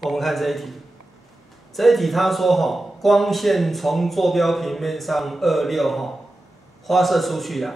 我们看这一题，这一题他说哈，光线从坐标平面上二六哈发射出去了，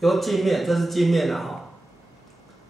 由镜面，这是镜面了哈，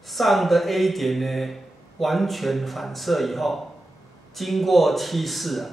上的 A 点呢完全反射以后，经过七四啊，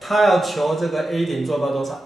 他要求这个 A 点坐标多少？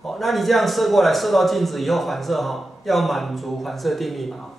好，那你这样射过来，射到镜子以后反射哈，要满足反射定律嘛？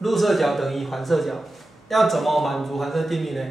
入射角等于反射角，要怎么满足反射定律呢？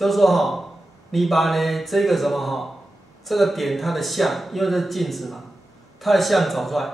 就是说哈，你把呢这个什么哈，这个点它的像，因为这是镜子嘛，它的像找出来，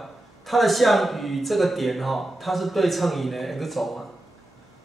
它的像与这个点哈，它是对称于呢一个轴嘛，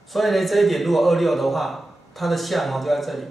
所以呢这一点如果二六的话，它的像哈就在这里，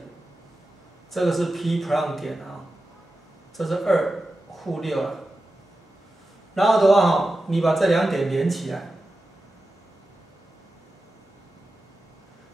这个是 P prime 点啊，这是二负六了，然后的话哈，你把这两点连起来。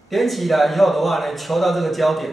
连起来以后的话呢，求到这个焦点，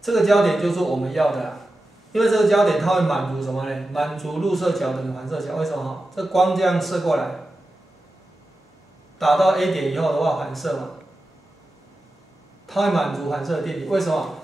这个焦点就是我们要的，因为这个焦点它会满足什么呢？满足入射角等于反射角。为什么？这光这样射过来，打到 A 点以后的话反射嘛，它会满足反射定理。为什么？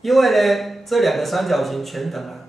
因为呢，这两个三角形全等啊，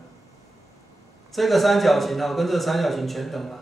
这个三角形呢跟这个三角形全等嘛。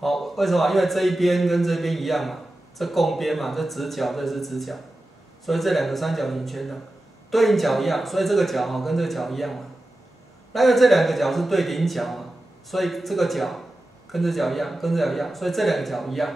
好，为什么？因为这一边跟这边一样嘛。这共边嘛，这直角，这是直角，所以这两个三角形全等，对应角一样，所以这个角哈跟这个角一样嘛。那因为这两个角是对顶角嘛，所以这个角跟这角一样，跟这角一样，所以这两个角一样。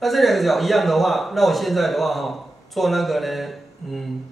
那这两个角一样的话，那我现在的话哈，做那个呢，嗯，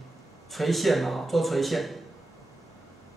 垂线嘛，做垂线，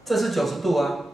这是九十度啊。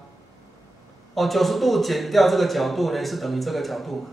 哦，九十度减掉这个角度呢，是等于这个角度嘛。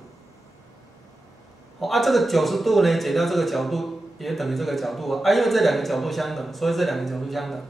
啊，这个九十度呢，减掉这个角度也等于这个角度啊，啊，因为这两个角度相等，所以这两个角度相等，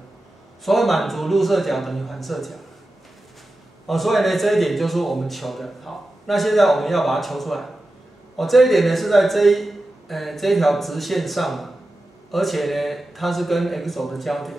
所以满足入射角等于反射角。哦，所以呢，这一点就是我们求的。好，那现在我们要把它求出来。哦，这一点呢是在这一，呃，这一条直线上嘛，而且呢，它是跟 x 轴的交点。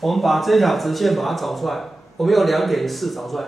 我们把这条直线把它找出来，我们用两点四找出来，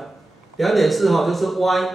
两点四哈就是 y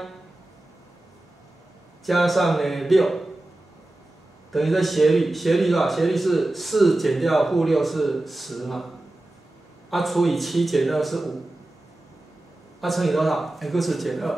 加上呢六。等于这斜率，斜率多少？斜率是四减掉负六是十嘛？啊，除以七减二是五，啊乘以多少？x 减二。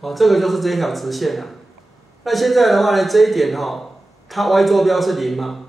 好，这个就是这一条直线啊。那现在的话呢，这一点哈，它 y 坐标是零嘛？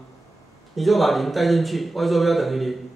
你就把零带进去，y 坐标等于零，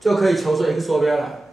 就可以求出 x 坐标来。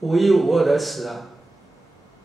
五一五二得十啊，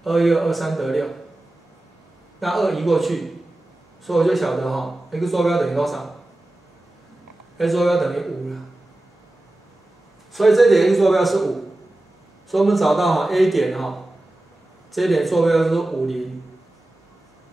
二一二三得六。那二移过去，所以我就晓得哈，x 坐标等于多少？x 坐标等于五了。所以这点 x 坐标是五，所以我们找到哈 A 点哈，这点坐标是五零，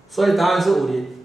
所以答案是五零。